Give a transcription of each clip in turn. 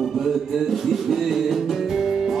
ඔබද තිබේ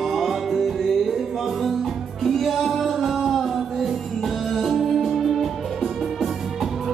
ආදරේ මම කියලා දෙන්න.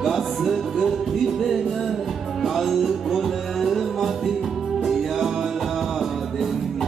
ගසක තිබෙන කල් කොළ මති කියලා දෙන්න.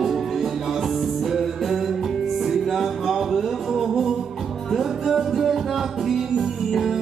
ඔබේ ලස්සන සිනහව මොහොතකද දකින්න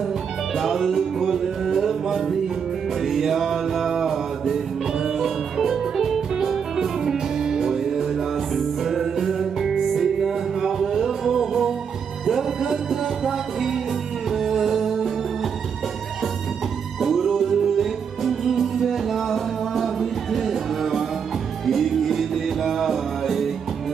love.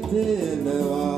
The I